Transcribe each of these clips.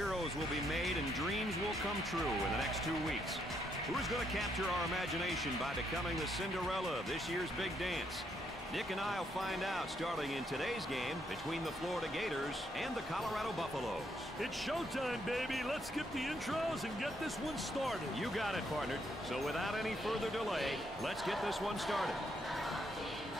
Heroes will be made and dreams will come true in the next two weeks. Who's going to capture our imagination by becoming the Cinderella of this year's big dance? Nick and I will find out starting in today's game between the Florida Gators and the Colorado Buffaloes. It's showtime, baby. Let's skip the intros and get this one started. You got it, partner. So without any further delay, let's get this one started.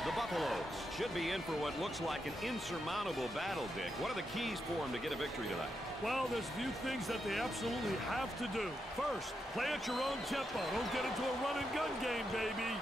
The Buffaloes should be in for what looks like an insurmountable battle, Dick. What are the keys for them to get a victory tonight? Well, there's a few things that they absolutely have to do. First, play at your own tempo. Don't get into a run-and-gun game, baby.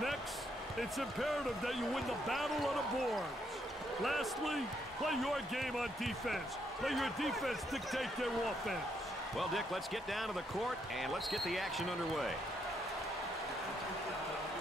Next, it's imperative that you win the battle on the boards. Lastly, play your game on defense. Let your defense dictate their offense. Well, Dick, let's get down to the court and let's get the action underway.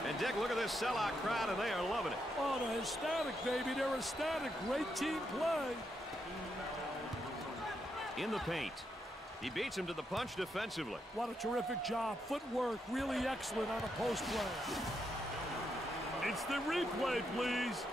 And Dick, look at this sellout crowd, and they are loving it. Oh, they're ecstatic, baby. They're ecstatic. Great team play. In the paint. He beats him to the punch defensively. What a terrific job. Footwork really excellent on a post play. It's the replay, please.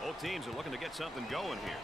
Both teams are looking to get something going here.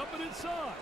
Up and inside.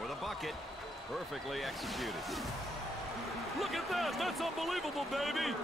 For the bucket. Perfectly executed. Look at that. That's unbelievable, baby.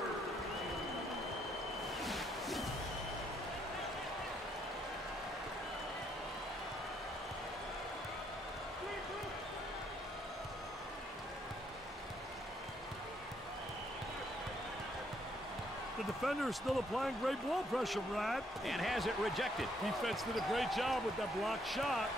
The defender is still applying great ball pressure, Brad. And has it rejected. Defense did a great job with that blocked shot.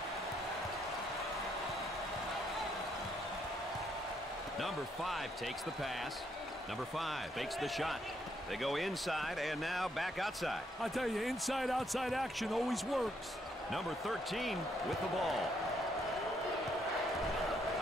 Number five takes the pass. Number five fakes the shot. They go inside and now back outside. I tell you, inside-outside action always works. Number 13 with the ball.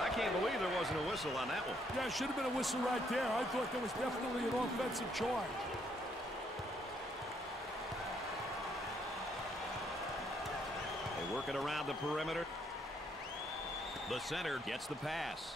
I can't believe there wasn't a whistle on that one. Yeah, should have been a whistle right there. I thought there was definitely an offensive charge. They work it around the perimeter. The center gets the pass.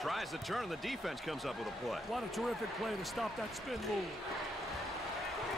Tries to turn, and the defense comes up with a play. What a terrific play to stop that spin move.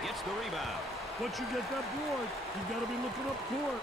Gets the rebound. Once you get that board, you've got to be looking up court.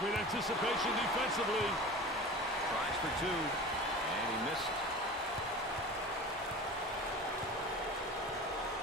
Great anticipation defensively. Tries for two, and he missed.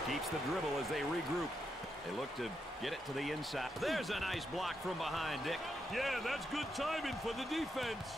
Keeps the dribble as they regroup. They look to get it to the inside. There's a nice block from behind, Dick. Yeah, that's good timing for the defense.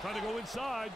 Trying to go inside.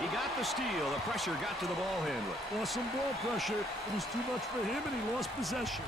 He got the steal. The pressure got to the ball handler. Awesome ball pressure. It was too much for him, and he lost possession.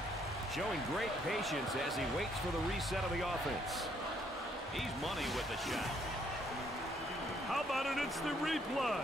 Showing great patience as he waits for the reset of the offense. He's money with the shot. How about it? It's the replay.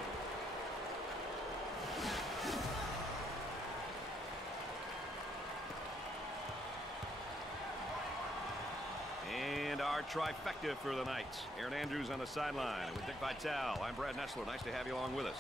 And our trifecta for the night. Erin Andrews on the sideline with Dick Vitale. I'm Brad Nessler. Nice to have you along with us.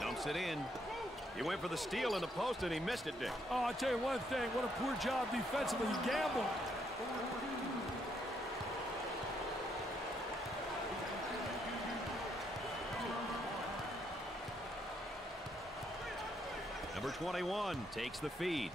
Dumps it in. He went for the steal in the post and he missed it, Dick. Oh, I'll tell you one thing. What a poor job defensively. He gambled. Number 21 takes the feed.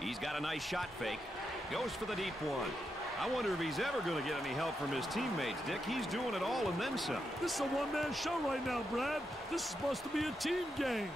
He's got a nice shot fake. Goes for the deep one. I wonder if he's ever going to get any help from his teammates, Dick. He's doing it all and then some. This is a one-man show right now, Brad. This is supposed to be a team game.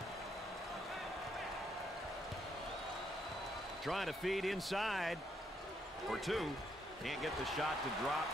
Trying to feed inside for two. Can't get the shot to drop.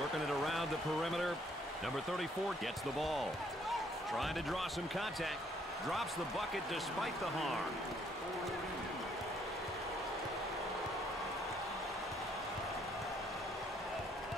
Working it around the perimeter. Number 34 gets the ball. Trying to draw some contact. Drops the bucket despite the harm.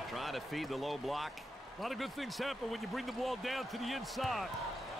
Trying to feed the low block. A lot of good things happen when you bring the ball down to the inside.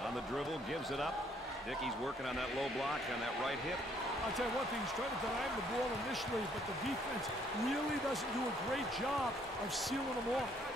On the dribble, gives it up. Dickey's working on that low block on that right hip. I'll tell you one thing, he's trying to deny him the ball initially, but the defense really doesn't do a great job of sealing him off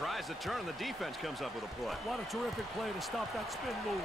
tries to turn, and the defense comes up with a play. What a terrific play to stop that spin move.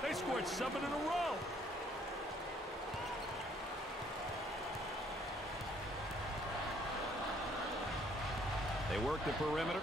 They scored seven in a row. They work the perimeter.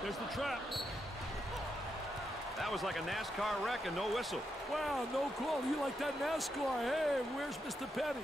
There's the trap. That was like a NASCAR wreck and no whistle. Wow, no call. You like that NASCAR. Hey, where's Mr. Petty?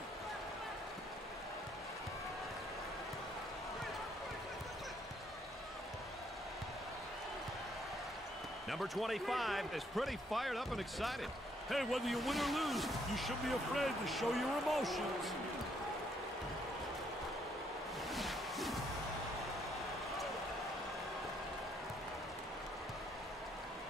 25 is pretty fired up and excited. Hey, whether you win or lose, you shouldn't be afraid to show your emotions.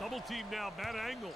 Double team now, bad angle.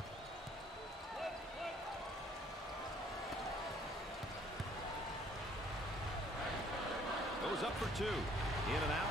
Up for two. In and out.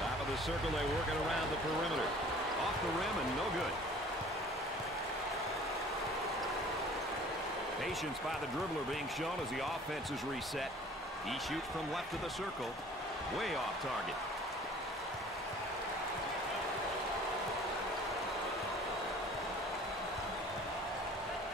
Top of the circle, they working around the perimeter. Off the rim and no good. Patience by the dribbler being shown as the offense is reset. He shoots from left of the circle. Way off target.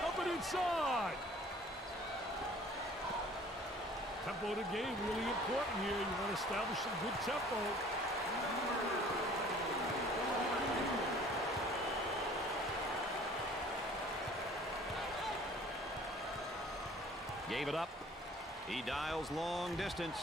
Up and inside. Tempo of the game really important here. You want to establish some good tempo. Gave it up. He dials long distance.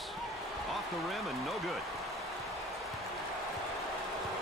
Off the rim and no good.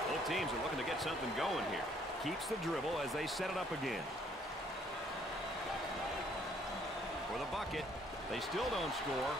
Both teams are looking to get something going here. Keeps the dribble as they set it up again. For the bucket. They still don't score.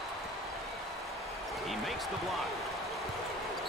He makes the block.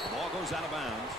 The ball goes out of bounds.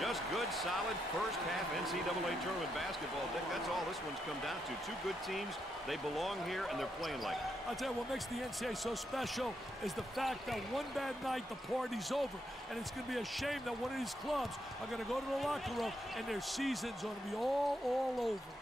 Just good, solid first half NCAA tournament basketball, Dick. That's all this one's come down to. Two good teams. They belong here, and they're playing like it. I'll tell you what makes the NCAA so special is the fact that one bad night, the party's over. And it's going to be a shame that one of these clubs are going to go to the locker room and their season's going to be all, all over.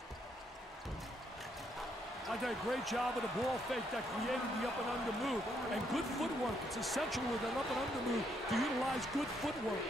I did a great job of the ball fake that created the up and under move. And good footwork. It's essential with an up and under move to utilize good footwork.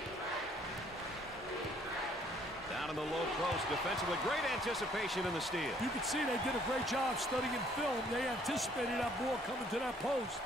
Down in the low post defensively. Great anticipation in the steal. You can see they did a great job studying film. They anticipated that ball coming to that post.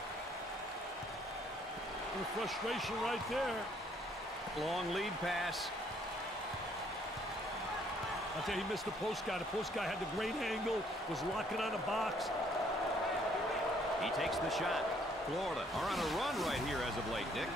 A little frustration right there. Long lead pass. I'll tell you, he missed the post guy. The post guy had the great angle, was locking on the box. He takes the shot. Florida are on a run right here as of late, Nick.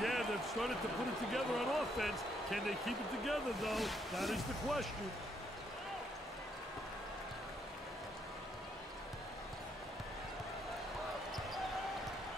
Yeah, they've started to put it together on offense. Can they keep it together, though? That is the question.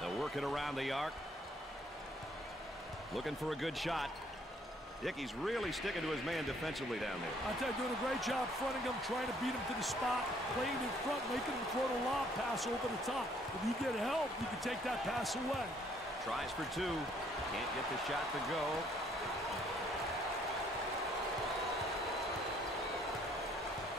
They'll work it around the arc. Looking for a good shot. Dickey's really sticking to his man defensively down there. I tell you, doing a great job fronting him, trying to beat him to the spot, playing in front, making him throw the lob pass over the top. If you get help, you can take that pass away. Tries for two. Can't get the shot to go.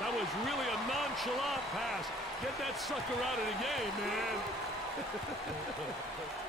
That was really a nonchalant pass. Get that sucker out of the game, man.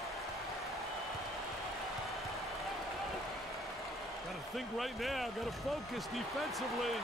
Got to think right now. Got to focus defensively.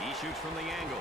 He shoots from the angle.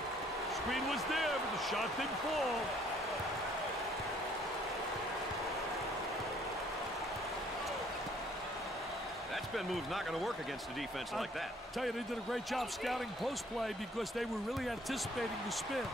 Screen was there, but the shot didn't fall. That spin move's not going to work against a defense I like that. tell you, they did a great job scouting post play because they were really anticipating the spin.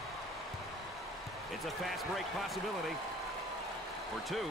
It's a fast break possibility. For two.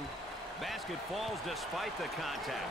Basket falls despite the contact.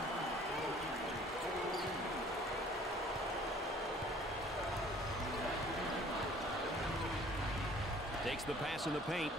Takes the pass in the paint.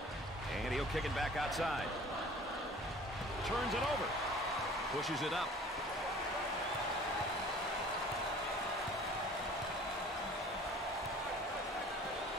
And he'll kick it back outside. Turns it over. Pushes it up.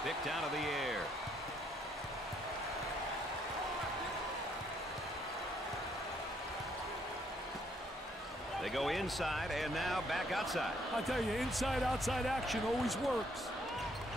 Picked out of the air. They go inside and now back outside. I tell you, inside-outside action always works.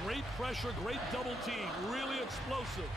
Great pressure, great double team, really explosive.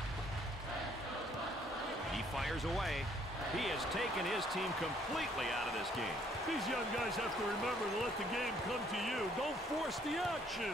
He fires away. He has taken his team completely out of this game. These young guys have to remember to let the game come to you. Don't force the action.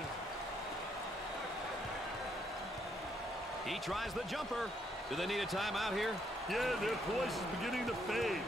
He tries the jumper. Do they need a timeout here? Yeah, their poise is beginning to fade.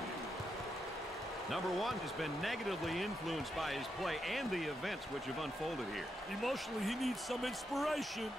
Number one has been negatively influenced by his play and the events which have unfolded here. Emotionally, he needs some inspiration.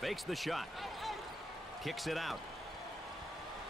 Fakes the shot. Kicks it out.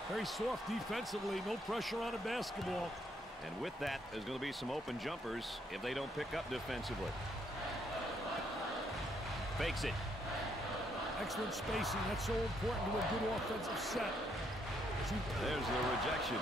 Very soft defensively, no pressure on a basketball. And with that, there's going to be some open jumpers if they don't pick up defensively. Fakes it. Excellent spacing. That's so important to a good offensive set. There's the rejection.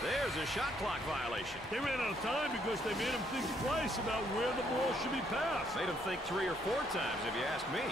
There's a shot clock violation. They ran out of time because they made him think twice about where the ball should be passed. Made him think three or four times, if you ask me.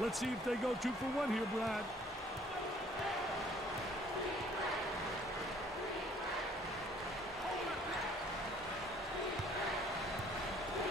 Let's see if they go two for one here, Brad.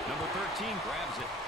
Number 13 grabs it.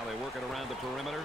Now they work it around the perimeter.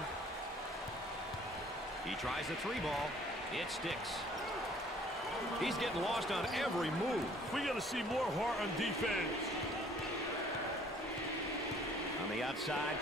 He tries the three ball. It sticks. He's getting lost on every move. We got to see more heart on defense. On the outside.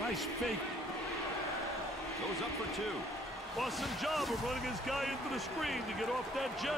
Nice fake. Goes up for two. Awesome job of running his guy into the screen to get off that J.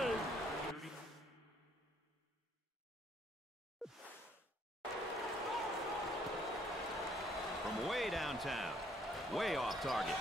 From way downtown. Way off target.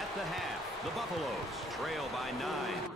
At the half, the Buffaloes trail by nine.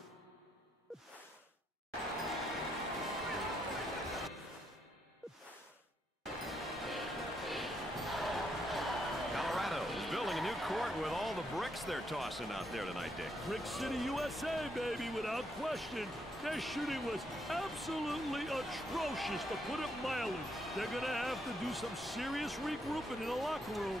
They're tossing out there tonight, Dick. Brick City, USA, baby, without question. Their shooting was absolutely atrocious, to put it mildly. They're going to have to do some serious regrouping in the locker room.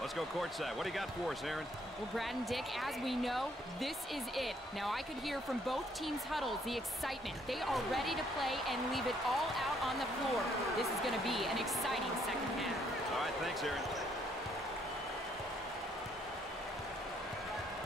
Let's go courtside. What do you got for us, Erin? Well, Brad and Dick, as we know, this is it. Now, I could hear from both teams' huddles the excitement. They are ready to play and leave it all out on the floor. This is going to be an exciting second half. All right, thanks, Erin.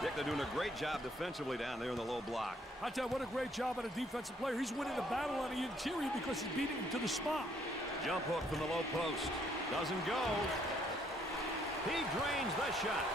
Dick, they're doing a great job defensively down there in the low block. I tell you, what a great job on a defensive player. He's winning the battle on the interior because he's beating him to the spot. Jump hook from the low post. Doesn't go. He drains the shot.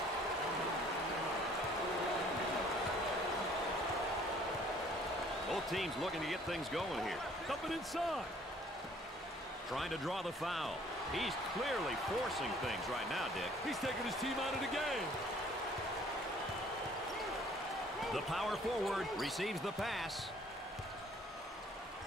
Both teams looking to get things going here. Coming inside. Trying to draw the foul. He's clearly forcing things right now, Dick. He's taking his team out of the game. The power forward receives the pass.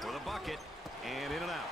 For the bucket. And in and out.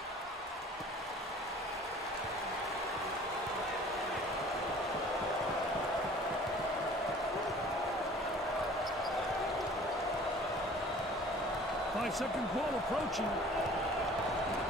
Five second ball approaching.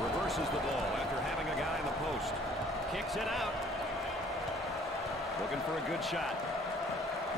Reverses the ball after having a guy in the post. Kicks it out. Looking for a good shot.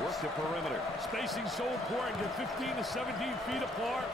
Work the perimeter. Spacing so important. Get 15 to 17 feet apart.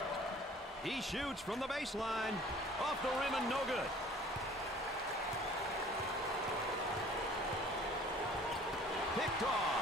He shoots from the baseline. Off the rim and no good. Picked off.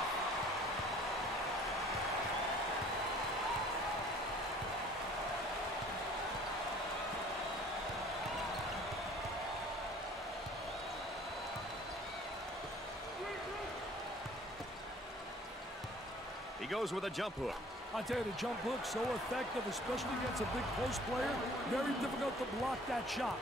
He goes with a jump hook. I tell you, the jump hook so effective, especially against a big post player. Very difficult to block that shot.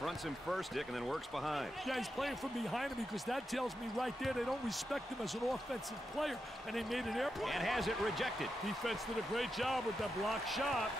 Fronts him first, Dick, and then works behind. Yeah, he's playing from behind him because that tells me right there they don't respect him as an offensive player, and they made an error. And has it rejected. Defense did a great job with that block shot.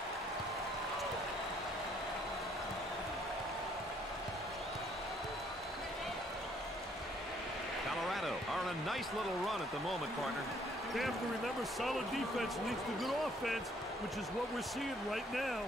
Colorado are on a nice little run at the moment, partner. They have to remember solid defense leads to good offense, which is what we're seeing right now.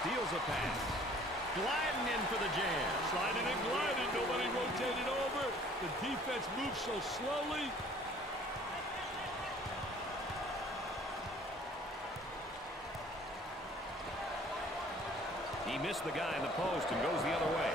Steals a pass. Gliding in for the jam. Sliding and gliding, nobody rotated over. The defense moves so slowly. He He missed the guy in the post and goes the other way.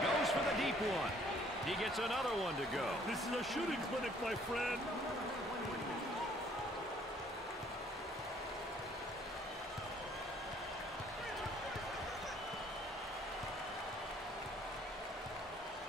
Goes for the deep one. He gets another one to go. This is a shooting clinic, my friend.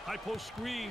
High post screen.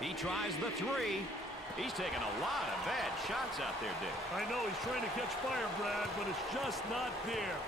He tries the three. He's taking a lot of bad shots out there, Dick. I know he's trying to catch fire, Brad, but it's just not there.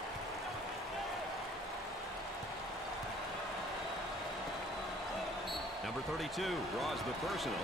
Number 32 draws the personal.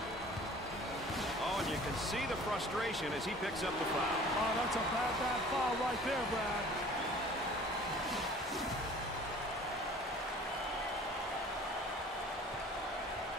Oh, and you can see the frustration as he picks up the foul. Oh, that's a bad, bad foul right there, Brad.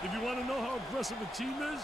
If you want to know how aggressive a team is,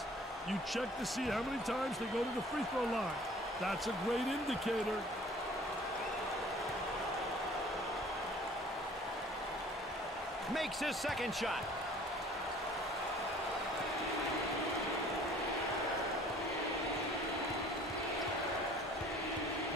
you check to see how many times they go to the free throw line. That's a great indicator. Makes his second shot.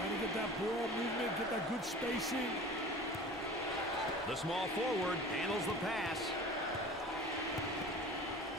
Trying to get that ball movement, get that good spacing. The small forward handles the pass.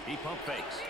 He pump fakes.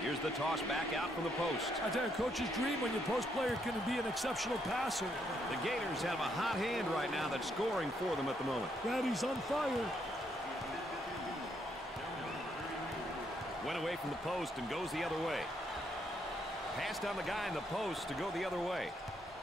Here's the toss back out from the post. I tell you, coach's dream when your post player can be an exceptional passer. The Gators have a hot hand right now that's scoring for them at the moment. Brady's on fire. Went away from the post and goes the other way. Passed on the guy in the post to go the other way.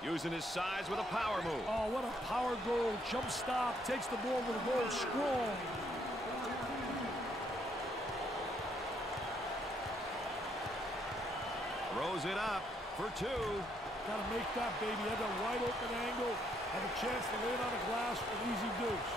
Using his size with a power move. Oh, what a power goal. Jump stop. Takes the ball with a goal. Strong. Throws it up for two. Got to make that, baby. Had that wide open angle. Had a chance to lay it on the glass for an easy deuce.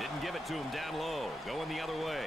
Didn't give it to him down low. Going the other way.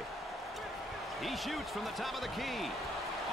He shoots from the top of the key.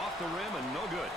Off the rim and no good.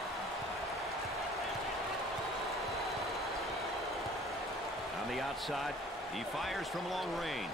On the outside, he fires from long range.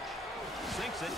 Sinks it.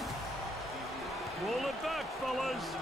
Roll it back, fellas.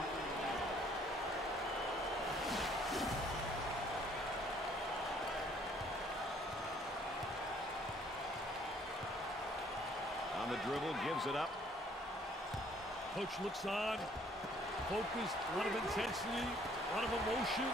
On the dribble, gives it up. Coach looks on. Focused. A lot of intensity. Lot of emotion.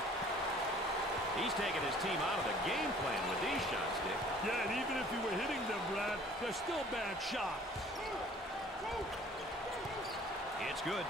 He's taking his team out of the game plan with these shots, Dick. Yeah, and even if he were hitting them, Brad, they're still bad shots. It's good.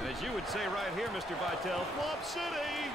And as you would say right here, Mr. Vitale, Flop City!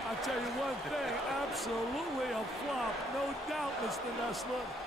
I'll tell you one thing, absolutely a flop. No doubt, Mr. Nessler.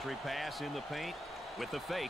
Entry pass in the paint with the fake.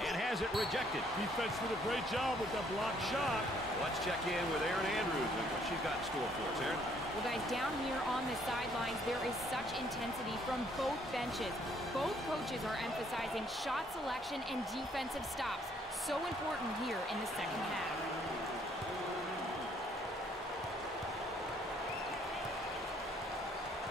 And has it rejected. Defense did a great job with that block shot. Let's check in with Erin Andrews and what she's got in store for us, Erin. Well, guys, down here on the sidelines, there is such intensity from both benches. Both coaches are emphasizing shot selection and defensive stops. So important here in the second half.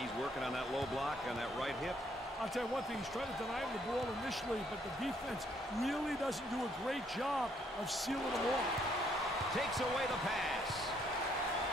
Nicky's working on that low block on that right hip. I'll tell you one thing, he's trying to deny him the ball initially, but the defense really doesn't do a great job of sealing him off. Takes away the pass.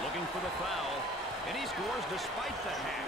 Looking for the foul. And he scores despite the hack.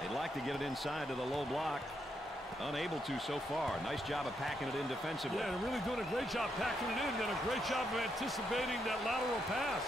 They'd like to get it inside to the low block. Unable to so far. Nice job of packing it in defensively. Yeah, really doing a great job packing it in. Done a great job of anticipating that lateral pass.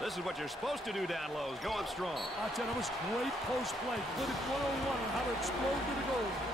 This is what you're supposed to do down low is go up strong. Ah, I tell you, that was great post play. Clinic 101 on how to explode to the goal.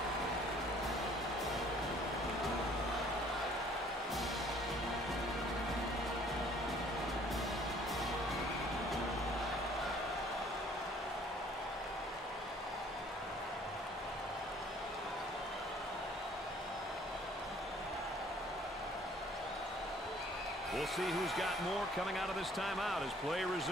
Out of this timeout as play resumes.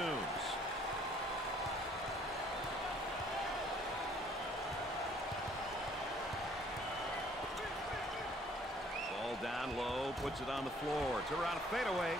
Ball down low, puts it on the floor. It's around fadeaway.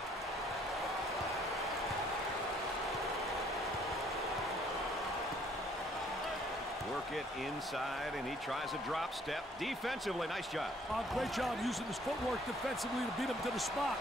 Work it inside, and he tries a drop step. Defensively, nice job. Uh, great job using his footwork defensively to beat him to the spot.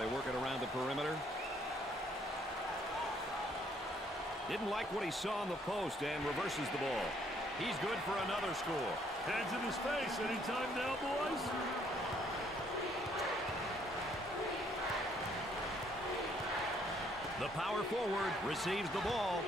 They work it around the perimeter. Didn't like what he saw in the post and reverses the ball. He's good for another score. Hands in his face. Anytime now, boys. The power forward receives the ball.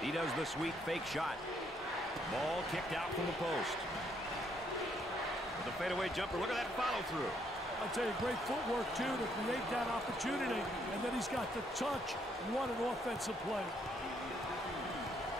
He does the sweet fake shot. Ball kicked out from the post. With the fadeaway jumper, look at that follow through. I'll tell you, great footwork, too, to create that opportunity. And then he's got the touch. What an offensive play.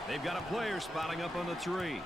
They've got a player spotting up on the three.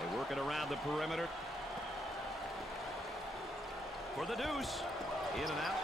They work it around the perimeter. For the deuce. In and out.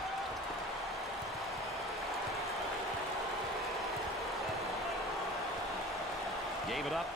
Gave it up.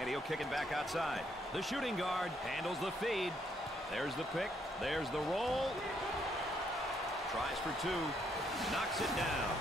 And he'll kick it back outside. The shooting guard handles the feed. There's the pick. There's the roll. Tries for two. Knocks it down.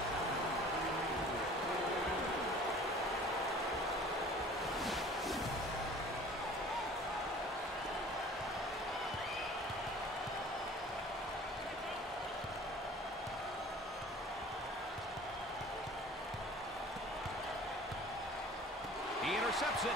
He intercepts it.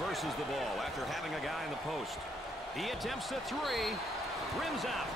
Reverses the ball after having a guy in the post. He attempts the three. Rims out.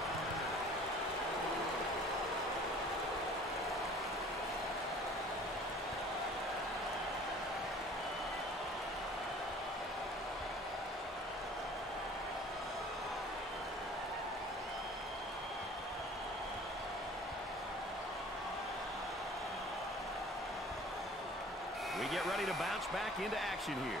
We get ready to bounce back into action here.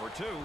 For two.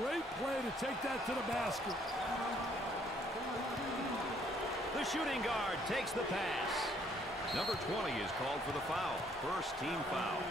Great play to take that to the basket. The shooting guard takes the pass. Number 20 is called for the foul. First team foul.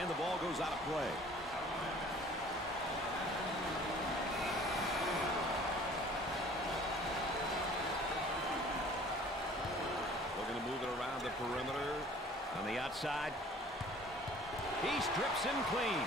And the ball goes out of play. Looking to move it around the perimeter. On the outside. He strips him clean.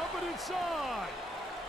Up and inside.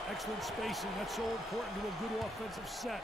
Excellent spacing. That's so important to a good offensive set.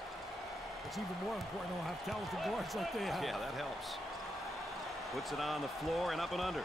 It's even more important to have talented guards like they have. Yeah, that helps. Puts it on the floor and up and under.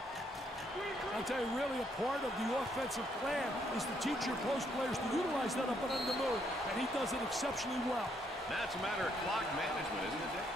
I'll tell you, really a part of the offensive plan is to teach your post players to utilize that up and under move, and he does it exceptionally well. That's a matter of clock management, isn't it, Dick?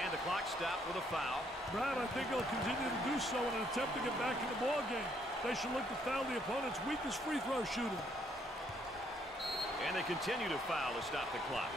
And the clock stopped with a foul. Brad, I think they'll continue to do so in an attempt to get back in the ball game. They should look to foul the opponent's weakest free throw shooter. And they continue to foul to stop the clock.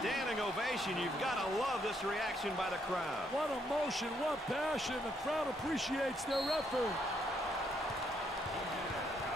Standing ovation. You've got to love this reaction by the crowd. What emotion, what passion. The crowd appreciates their effort.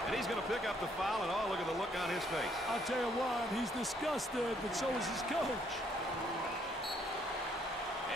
And he's going to pick up the foul, and oh, look at the look on his face. I'll tell you what, he's disgusted, but so is his coach.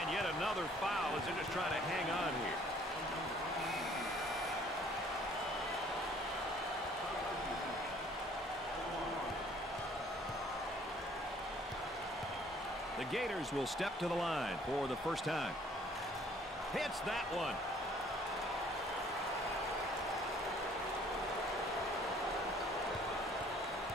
And yet another foul as they're just trying to hang on here. The Gators will step to the line for the first time. Hits that one.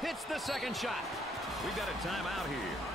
Hits the second shot. We've got a timeout here.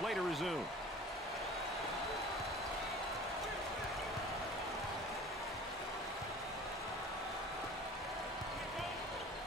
Play to resume.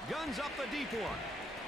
Guns up the deep one.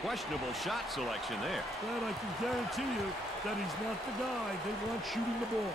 Questionable shot selection there. But I can guarantee you that he's not the guy they want shooting the ball.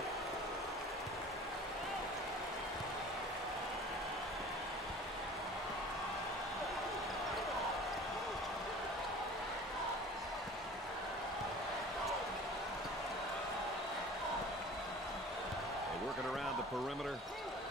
They work it around the perimeter.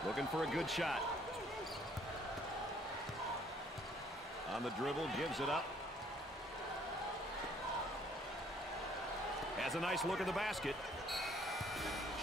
Looking for a good shot. On the dribble, gives it up. Has a nice look at the basket.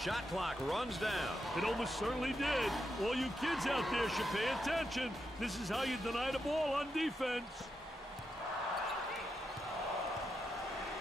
Shot clock runs down. It almost certainly did. All you kids out there should pay attention. This is how you deny the ball on defense.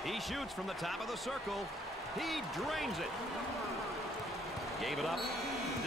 He shoots from the top of the circle. He drains it. Gave it up.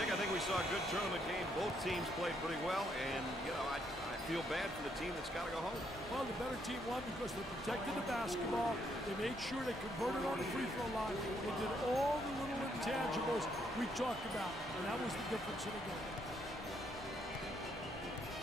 Dick, I think we saw a good tournament game. Both teams played pretty well, and, you know, I, I feel bad for the team that's got to go home. Well, the better team won because they protected the basketball. They made sure they converted on the free throw line. They did all the little intangibles we talked about, and that was the difference in the game.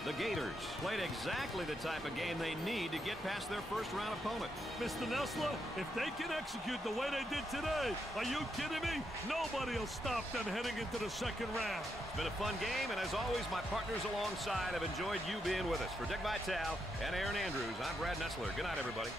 The Gators played exactly the type of game they need to get past their first round opponent. Mr. Nessler, if they can execute the way they did today, are you kidding me? Nobody will stop them heading into the second round. It's been a fun game, and as always, my partners alongside have enjoyed you being with us. For Dick Vitale and Erin Andrews, I'm Brad Nessler. Good night, everybody.